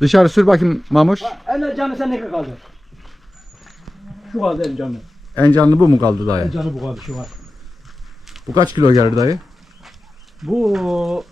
Dışarı sür bakayım Mamuş. En canı sen ne kaldı? Şu kaldı en canı. En canlı bu mu kaldı dayı? En canı bu kaldı şu var. Bu kaç kilo gelir dayı? Bu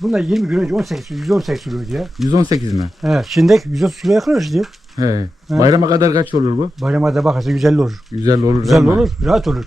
Bunda 20 gün önce 18 118 kiloydu ya. 118 mi? He, şimdi 130 kilo yakın işte. He. Bayrama kadar kaç olur bu? Bayrama da bakarsa 150 olur. Güzel olur Güzel değil mi? olur, rahat olur.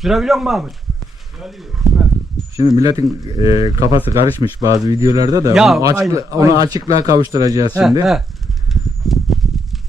Sürebiliyor musun Mahmut? Şimdi milletin e, kafası karışmış bazı videolarda da Ya, onu, açıkla- aynen, onu aynen. açıklığa kavuşturacağız He, şimdi. he.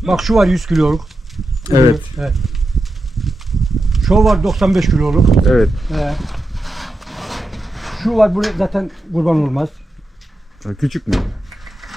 Bak şu var 100 kiloluk. Evet. evet. Şu var 95 kiloluk. Evet. He. Şu var buraya zaten kurban olmaz. Küçük mü?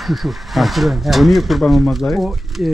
Şu şu. Ha, He. O niye kurban olmaz dayı? O e,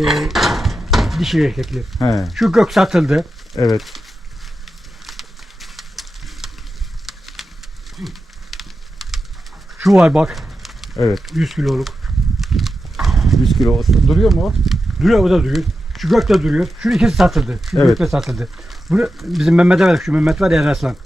dişi erkekli. He. Şu gök satıldı. Evet. Şu var bak Evet. 100 kiloluk. 100 kilo olsa. Duruyor mu o? Duruyor o da duruyor. Şu gök de duruyor. Şu ikisi satıldı. Şu Evet. gök de satıldı. Bunu bizim Mehmet'e verdik. Şu Mehmet var ya Eraslan.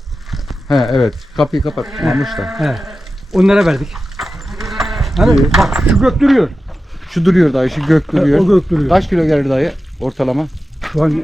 He evet. Kapıyı kapat. Mamuş da. He. Onlara verdik. Hani İyi. bak şu gök duruyor. Şu duruyor dayı. Şu gök duruyor. o gök duruyor. Kaç kilo gelir dayı? Ortalama. Şu an e,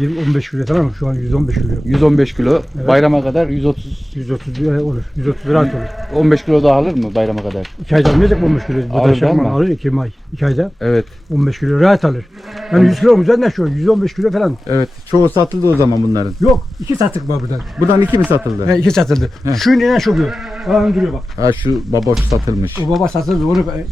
20 15 kilo tamam mı? Şu an 115 kilo. 115 kilo. Evet. Bayrama kadar 130 130 lira olur. 130 lira olur. 15 kilo daha alır mı bayrama kadar? 2 ayda almayacak mı 15 kilo? Bu Alır da alır 2 ay. 2 ayda Evet. 15 kilo rahat alır. Yani 100 kilo mu üzerinde şu an 115 kilo falan. Evet. Çoğu satıldı o zaman bunların. Yok 2 sattık var buradan. Buradan iki mi satıldı? He 2 satıldı. Şu inen şu gök. Aa duruyor bak. Ha şu baboş satılmış. O baba satıldı onu e,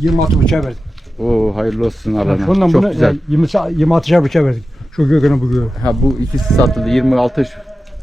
26 bıçağa verdik. Oo hayırlı olsun alana. Ondan Çok bunu güzel. e, 20 26'şer bıçağa verdik. Şu göğüne bu göğü. Ha bu ikisi satıldı. 26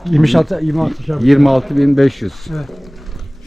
26 26'şer 26500. Evet.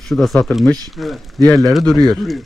Şu da satılmış. Evet. Diğerleri duruyor. duruyor.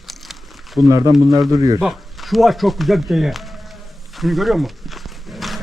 Bunlardan bunlar duruyor. Bak şu var çok güzel bir tane. Şunu görüyor musun?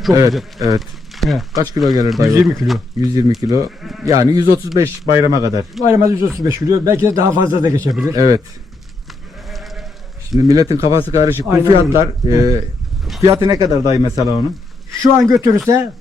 Çok evet, güzel. evet. Evet. Kaç kilo gelir dayı? 120 kilo. 120 kilo. Yani 135 bayrama kadar. Bayramda 135 kilo. Belki de daha fazla da geçebilir. Evet. Şimdi milletin kafası karışık. Aynen Bu fiyatlar e, fiyatı ne kadar dayı mesela onun? Şu an götürürse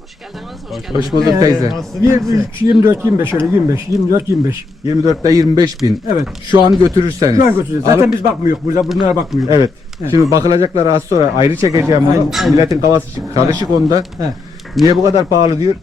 Hoş geldiniz, hoş geldiniz. Hoş bulduk teyze. 23, 24, 25 öyle 25, 24, 25. 24'te 25 bin. Evet. Şu an götürürseniz. Şu an götüreceğiz. Zaten Alıp- biz bakmıyoruz. Burada bunlara bakmıyoruz. Evet. Evet. Şimdi bakılacaklar az sonra ayrı çekeceğim bunu. Aynen, aynen. Milletin kafası karışık onda. He. Niye bu kadar pahalı diyor?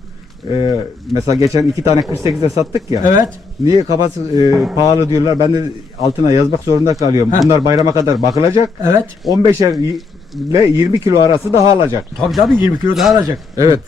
Ee, mesela geçen iki tane 48'e sattık ya. Evet. Niye kafası e, pahalı diyorlar? Ben de altına yazmak zorunda kalıyorum. Bunlar bayrama kadar bakılacak. Evet. 15'er y- ile 20 kilo arası daha alacak. Tabii tabii 20 kilo daha alacak. Evet.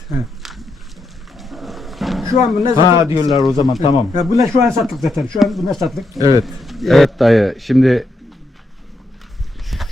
Şu an bunlar Ha zaten... diyorlar o zaman tamam. Ya bunlar şu an sattık zaten. Şu an bunlar sattık. Evet. Evet dayı. Şimdi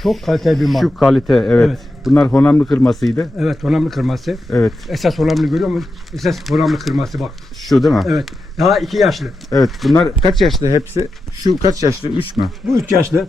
Çok kaliteli bir mal. şu kalite evet. Evet. Bunlar honamlı kırmasıydı. Evet, honamlı kırması. Evet. Esas honamlı görüyor musun? Esas honamlı kırması bak. Şu değil mi? Evet. Daha iki yaşlı. Evet. Bunlar kaç yaşlı hepsi? Şu kaç yaşlı? 3 mü? Bu üç yaşlı.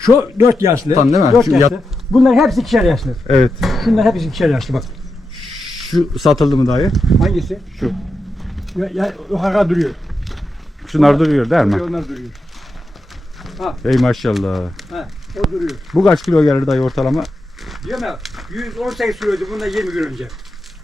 Şu dört yaşlı. Tam değil mi? Dört Şu yaşlı. yat- Bunlar hepsi ikişer yaşlı. Evet. Şunlar hepsi ikişer yaşlı bak. Şu satıldı mı dayı? Hangisi? Şu. Ya, ya hara duruyor. Şunlar duruyor değil mi? Onlar duruyor. Ey maşallah. Ha, o duruyor. Bu kaç kilo gelir dayı ortalama? Ya 118 kiloydu bundan 20 gün önce.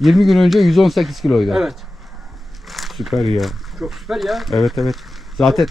20 gün önce 118 kiloydu. Evet. Süper ya. Çok süper ya. Evet evet. Zaten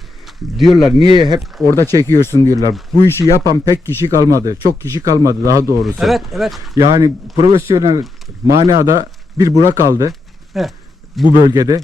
diyorlar niye hep orada çekiyorsun diyorlar. Bu işi yapan pek kişi kalmadı. Çok kişi kalmadı daha doğrusu. Evet, evet. Yani profesyonel manada bir Burak kaldı. Evet. Bu bölgede.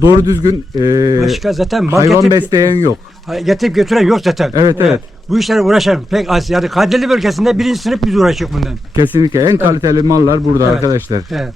Doğru düzgün e, Başka zaten hayvan getirip, besleyen yok. getirip götüren yok zaten. Evet, evet. Bu işlere uğraşan pek az. Yani Kadirli bölgesinde birinci sınıf biz uğraşıyoruz bundan. Kesinlikle en kaliteli mallar burada Evet. arkadaşlar. Evet.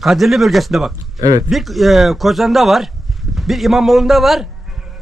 Kadirli bölgesinde bak. Evet. Bir e, Kozan'da var. Bir İmamoğlu'nda var.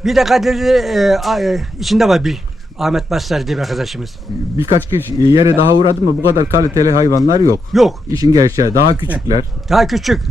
Bir de Kadirli e, a- e, içinde var bir. Ahmet Başsar diye bir arkadaşımız. Birkaç kişi yere daha uğradım mı bu kadar kaliteli hayvanlar yok. Yok. İşin gerçeği daha küçükler. Daha küçük.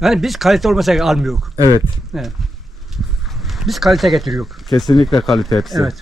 Yani biz kalite olmasa almıyoruz. Evet. Biz kalite getiriyoruz. Kesinlikle kalite hepsi. Evet.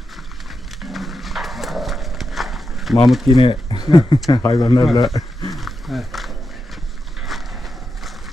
Mahmut yine hayvanlarla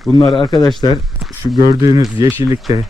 Bunlar arkadaşlar şu gördüğünüz yeşillikte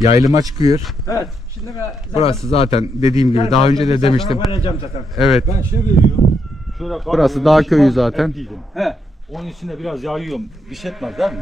yayılıma çıkıyor. Evet. Şimdi ben zaten- Burası zaten dediğim gibi daha önce de demiştim. Vereceğim zaten. Evet. Ben şey veriyorum. Şöyle Burası dağ köyü zaten. He. Onun içinde biraz yayıyorum. Bir şey etmez değil mi?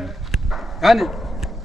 Yani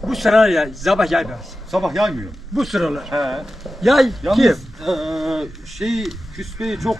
bu sıra ya sabah gelmez. Sabah yaymıyor. Bu sıralar. He. Yay kim? Yalnız eee şey küspeyi çok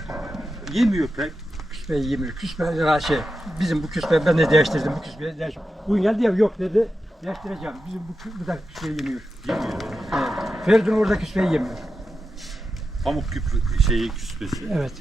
yemiyor pek. Küspeyi yemiyor. Küspe ya şey. Bizim bu küspe ben de değiştirdim bu küspeyi değiştirdim. Bugün geldi ya yok dedi. Değiştireceğim. Bizim bu, kü- bu da küspeyi yemiyor. Yemiyor. Evet. Feridun orada küspeyi yemiyor. Pamuk küp şeyi küspesi. Evet.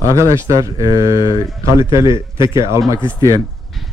Arkadaşlar e, kaliteli teke almak isteyen,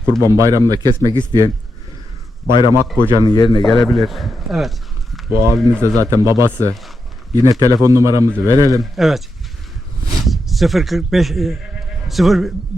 kurban bayramında kesmek isteyen Bayram Akkoca'nın yerine gelebilir. Evet. Bu abimiz de zaten babası. Yine telefon numaramızı verelim. Evet. 045 e,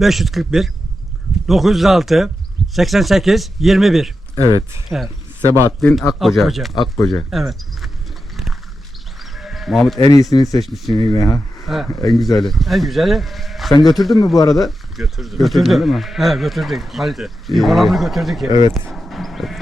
0541 906 88 21. Evet. Evet. Sebahattin Akkoca. Akkoca. Akkoca. Evet. Mahmut en iyisini seçmişsin yine ha. En güzeli. en güzeli Sen götürdün mü bu arada? Götürdüm. Götürdün Götürdüm. değil mi? he, götürdük. Gitti. İyi. götürdük ya. Evet.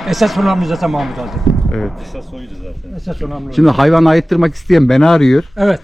Esas önemli zaten Mahmut adı. Evet. Esas oydu zaten. Esas önemli. Şimdi hayvan ayıttırmak isteyen beni arıyor. evet.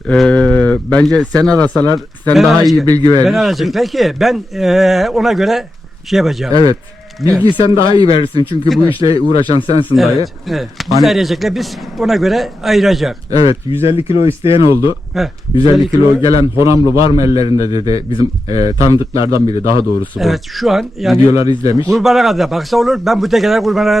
Ee, bence sen arasalar sen Ben daha arayacak- iyi bilgi Ben verirsin. arayacaklar ki ben e, ona göre şey yapacağım. Evet. Bilgiyi sen daha iyi verirsin çünkü bu Evet. işle uğraşan sensin dayı. Evet. evet. Biz Hani- arayacaklar biz ona göre ayıracak. Evet 150 kilo isteyen oldu. He. 150 kilo gelen honamlı var mı ellerinde dedi. Bizim e, tanıdıklardan biri daha doğrusu bu. Evet şu an yani Videoları izlemiş. Kurbana kadar baksa olur. Ben bu tekeler kurbana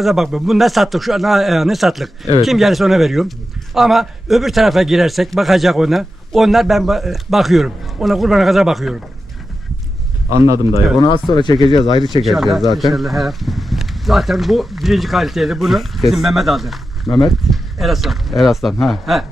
kadar bakmıyorum. Bunda sattık. Şu an yani sattık. Evet. Kim gelirse ona veriyorum. Ama öbür tarafa girersek bakacak ona. Onlar ben ba- bakıyorum. Ona kurbana kadar bakıyorum. Anladım dayı. Evet. Onu az sonra çekeceğiz. Ayrı çekeceğiz İnşallah, zaten. inşallah, he. Zaten bu birinci kaliteydi. Bunu bizim Mehmet aldı. Mehmet Eraslan. Eraslan ha. He.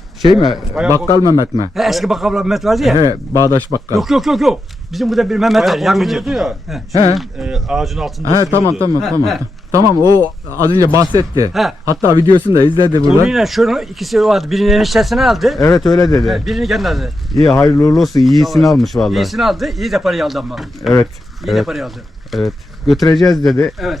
Şey mi? Bayağı Bakkal Mehmet mi? He, eski bakkal Mehmet vardı ya. He, Bağdaş Bakkal. Yok yok yok yok. Bizim burada bir Mehmet var. Bayağı Yangıcı. oturuyordu ya. He. E, ağacın altında He tamam oturuyordu. tamam tamam. he. Tamam o az önce bahsetti. He. Hatta videosunu da izledi burada. Onunla şunu ikisi o aldı. Birini eniştesine aldı. Evet öyle dedi. He, birini kendi aldı. İyi hayırlı uğurlu olsun. İyisini Tamam. almış vallahi. İyisini aldı. İyi de parayı aldı ama. Evet. İyi de Evet. parayı aldı. Evet. Götüreceğiz dedi. Evet.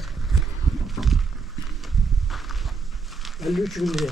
53 bin liraya.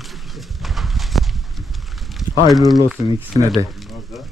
Hayırlı uğurlu olsun ikisine de.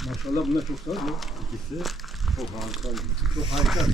Maşallah bunlar çok sağ ol.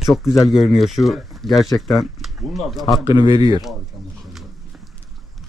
Çok güzel görünüyor şu gerçekten Bunlar zaten hakkını veriyor. harika maşallah.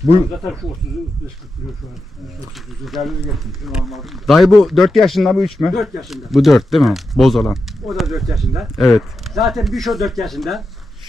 Bu Zaten şu 30'u 35 kilo şu an. Güzelliği getirmiş. Almadım. dayı bu 4 yaşında mı 3 mü? 4 yaşında. Bu 4 değil mi? Boz olan. O da 4 yaşında. Evet. Zaten bir şu 4 yaşında.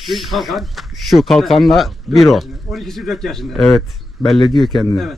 Bir kalkan. Şu kalkanla dört bir o. yaşında. 12'si 4 yaşında. Evet. Belli ediyor kendini. Evet.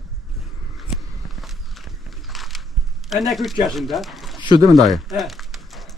Enek 3 yaşında. Şu değil mi dayı? Evet.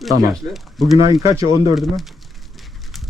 Tamam. yaşlı. Bugün ayın kaçı? 14'ü mü?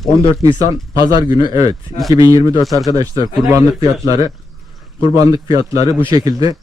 14 Nisan pazar günü evet. Evet. 2024 arkadaşlar kurbanlık fiyatları kurbanlık fiyatları bu şekilde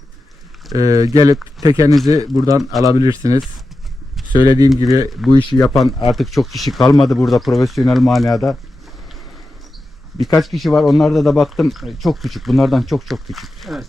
Ee, gelip tekenizi buradan alabilirsiniz. Söylediğim gibi bu işi yapan artık çok kişi kalmadı burada profesyonel manada. Birkaç kişi var onlarda da baktım çok küçük bunlardan çok çok küçük. Evet.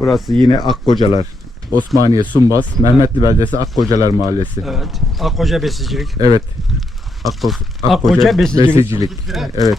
Burası yine Akkocalar. Osmaniye Sumbas, Mehmetli Beldesi Akkocalar Mahallesi. Evet. Akkoca besicilik. Evet. Akko, Akkoca, Akkoca besicilik. besicilik. Evet.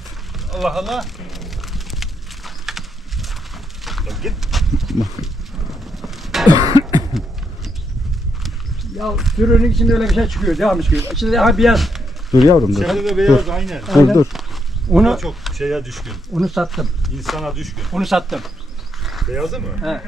Allah Allah. Ya git. Ya sürünün içinde öyle bir şey çıkıyor. Devam çıkıyor. İçinde daha beyaz. Dur yavrum dur. Sende de beyaz. Dur Aynen. dur. Da Onu çok şeye düşkün. onu sattım. İnsana düşkün. Onu sattım. Beyazı mı? He.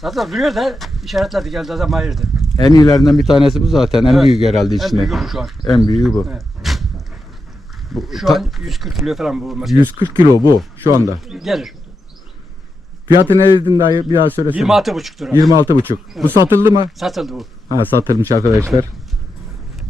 Zaten duruyor da işaretledi geldi adam ayırdı. En iyilerinden bir tanesi bu zaten. En Evet. büyük herhalde En içinde. büyük bu şu an. En büyüğü bu. Evet. bu Şu ta- an 140 kilo falan bu mesela. 140 kilo bu şu anda. Gelir. Fiyatı ne dedin dayı? Bir daha söylesene. 26 buçuk lira. 26 buçuk. Bu satıldı mı? Satıldı bu. Ha satılmış arkadaşlar.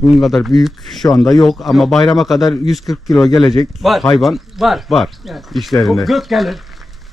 Bunun kadar büyük şu anda yok ama bayrama kadar 140 kilo gelecek Var. hayvan Var. var Yani. işlerinde. Çok gök gelir.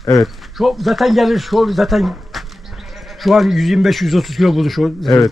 Evet. Şu zaten gelir. Şu zaten şu an 125-130 kilo buldu şu. Evet.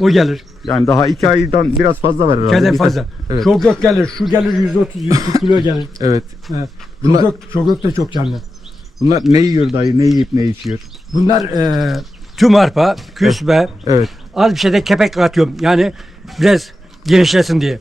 O gelir. Yani daha iki aydan biraz fazla var herhalde. Bir- fazla. Evet. Şu gök gelir. Şu gelir 130-140 kilo gelir. Evet. Evet. Bunlar, gök, şu gök de çok canlı. bunlar ne yiyor dayı? Ne yiyip ne içiyor? Bunlar e, tüm arpa, küsbe, Evet. az bir şeyde kepek katıyorum. Yani biraz genişlesin diye.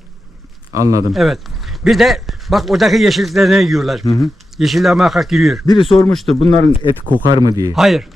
Anladım. Evet. Bir de bak oradaki yeşilliklerine yiyorlar. Hı hı. Yeşiller muhakkak giriyor. Biri sormuştu bunların eti kokar mı diye. Hayır.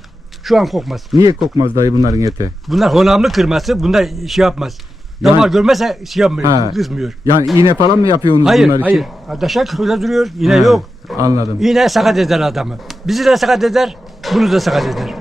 Şu an kokmaz. Niye kokmaz dayı bunların eti? Bunlar honamlı kırması. Bunlar şey yapmaz. Yani- Damar görmezse şey yapmıyor, Ha. kızmıyor. Yani iğne falan mı yapıyorsunuz Hayır, bunlar hayır. için? Daşak köyde duruyor, yine Ha, yok. Anladım. Yine sakat eder adamı. Bizi de sakat eder, bunu da sakat eder.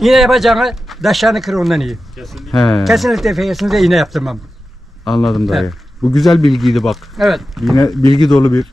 Yine yapacağını daşlarını kır ondan iyi. He, Kesinlikle kesinlikle iğne yaptırmam. anladım dayı. Evet. Bu güzel bilgiydi bak. Evet. Yine bilgi dolu bir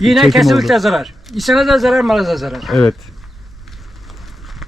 Yine çekim kesinlikle oldu. zarar. İnsana da zarar, mala da zarar. Evet.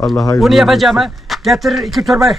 Allah hayırlı Bunu yapacağıma getirir iki torba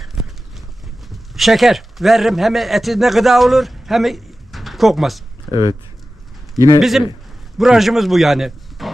şeker veririm. Hem etinde gıda olur hem kokmaz. Evet. Yine Bizim branşımız bu yani.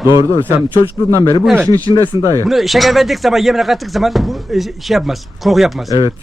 doğru doğru. Sen çocukluğundan beri bu Evet. işin içindesin dayı. Bunu şeker verdik zaman, yemine kattık zaman bu e, şey yapmaz, koku yapmaz. Evet.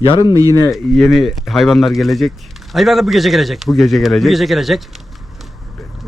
Yarın mı yine yeni hayvanlar gelecek? Hayvan da bu gece gelecek. Bu gece gelecek. Bu gece gelecek.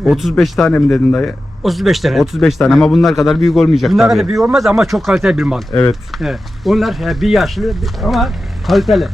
35 tane mi dedin dayı? 35 tane. 35 tane ama bunlar kadar büyük olmayacak Bunlar tabii. kadar büyük olmaz ama çok kaliteli bir mal. Evet. Evet. Onlar he, bir yaşlı bir- ama kaliteli.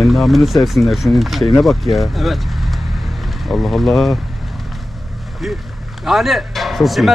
Endamını sevsinler şunun şeyine bak ya. Evet. Allah Allah. Yani Çok iyi.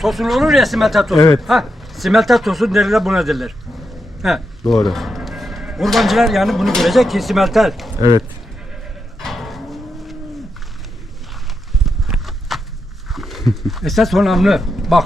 tosun olur ya simental tosun. Evet. Ha, simental tosun derler buna derler. He. Doğru. Kurbancılar yani bunu görecek ki simental. Evet. Esas önemli. Bak.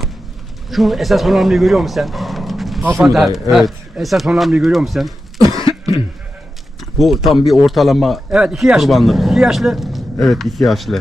Şu esas önemli görüyor musun sen? Kafada. dayı, evet. Ha, Esas önemli görüyor musun sen? Bu tam bir ortalama. Evet iki yaşlı. Kurbanlık. İki yaşlı. Evet iki yaşlı.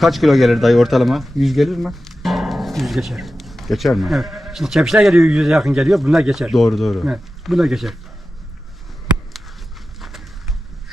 Kaç kilo gelir dayı ortalama? 100 gelir mi? Yüz geçer. Geçer mi? Evet. Şimdi kepçeler geliyor yüze yakın geliyor. Bunlar geçer. Doğru doğru. Evet. Bunlar geçer.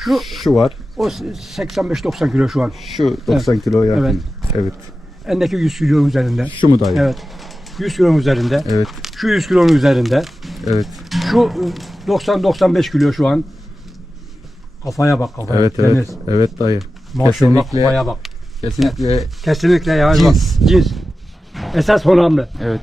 Şu Şu var. o 85-90 kilo şu an. Şu 90 kilo yakın. Evet. Evet. Endeki 100 kilonun üzerinde. Şu mu dayı? Evet. 100 kilonun üzerinde. Evet. Şu 100 kilonun üzerinde. Evet. Şu ıı, 90-95 kilo şu an. Kafaya bak kafaya. Evet evet. Deniz. Evet dayı. Maşallah Kesinlikle. kafaya bak. Kesinlikle. Kesinlikle yani Cins. bak. Cins. Esas önemli. Evet.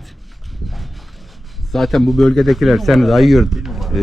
Zaten bu bölgedekiler seni dayıyor,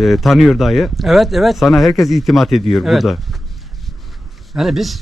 e, tanıyor dayı. Evet evet. Sana herkes itimat ediyor Evet. burada. Yani biz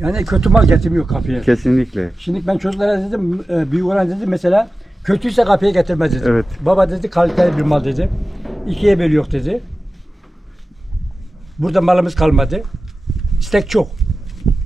yani kötü mal getirmiyor kapıya. Kesinlikle. Şimdi ben çocuklara dedim, e, büyük olan dedi mesela kötüyse kapıya getirmez dedi. Evet. Baba dedi kaliteli bir mal dedi. İkiye bölüyor dedi. Burada malımız kalmadı. İstek çok.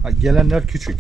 Ha, Gelenler küçük.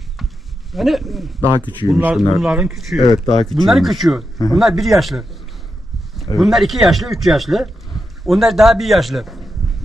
Yani Daha küçüğümüş Bunlar, bunlar. bunların küçüğü. Evet daha küçüğümüş. bunların küçüğü. Bunlar bir yaşlı. Evet. Bunlar iki yaşlı, üç yaşlı. Onlar daha bir yaşlı.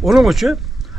Onun uçu.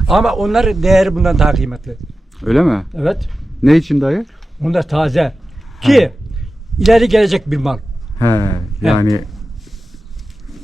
Ama onlar değeri bundan daha kıymetli. Öyle mi? Evet. Ne için dayı? Onlar taze. Ki ileri gelecek bir mal. He, yani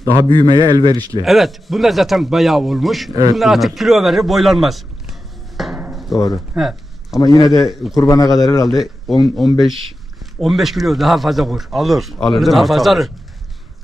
daha büyümeye elverişli. Evet. Bunlar zaten bayağı olmuş. Evet, bunlar, artık bunlar- kilo verir, boylanmaz. Doğru. He. Ama yine de kurbana kadar herhalde 10 15 15 kilo daha fazla kur. Alır. alır değil daha mi? fazla alır.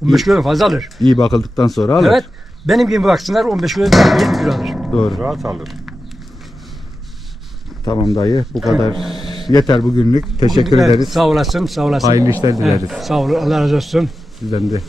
15 kilo fazla alır. İyi bakıldıktan sonra alır. Evet. Benim gibi baksınlar 15 kilo 20 kilo alır. Doğru. Rahat alır. Tamam dayı. Bu kadar yeter bugünlük. Teşekkür Evet, ederiz. Sağ olasın, sağ olasın. Hayırlı işler Evet, dileriz. sağ ol, Allah razı olsun. Sizden de.